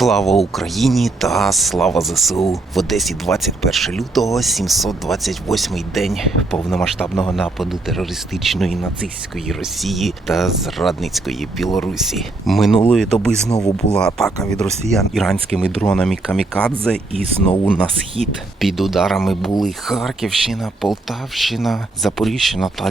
Слава Україні та слава ЗСУ в Одесі 21 лютого, 728 день повномасштабного нападу терористичної нацистської Росії та зрадницької Білорусі. Минулої доби знову була атака від росіян іранськими дронами камікадзе і знову на схід. Під ударами були Харківщина, Полтавщина, Запоріжжя та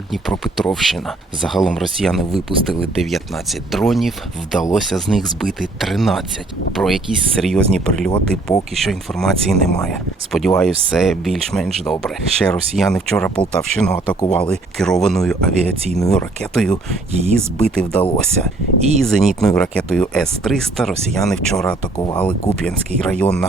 Дніпропетровщина. Загалом росіяни випустили 19 дронів, вдалося з них збити 13. Про якісь серйозні прильоти поки що інформації немає. Сподіваюсь, все більш-менш добре. Ще росіяни вчора Полтавщину атакували керованою авіаційною ракетою. Її збити вдалося. І зенітною ракетою С-300 росіяни вчора атакували Куп'янський район на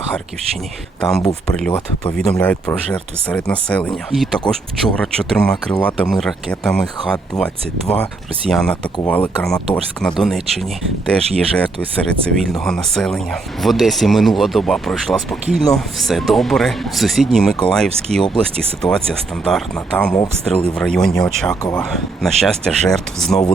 Харківщині. Там був прильот. Повідомляють про жертви серед населення. І також вчора чотирма крилатими ракетами Х-22 росіяни атакували Краматорськ на Донеччині. Теж є жертви серед цивільного населення. В Одесі минула доба пройшла спокійно, все добре. В сусідній Миколаївській області ситуація стандартна. Там обстріли в районі Очакова. На щастя, жертв знову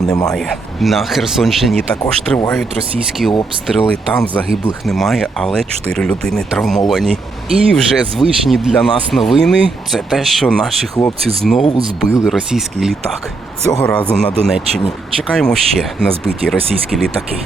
немає. На Херсонщині також тривають російські обстріли. Там загиблих немає, але чотири людини травмовані. І вже звичні для нас новини це те, що наші хлопці знову збили російський літак. Цього разу на Донеччині. Чекаємо ще на збиті російські літаки.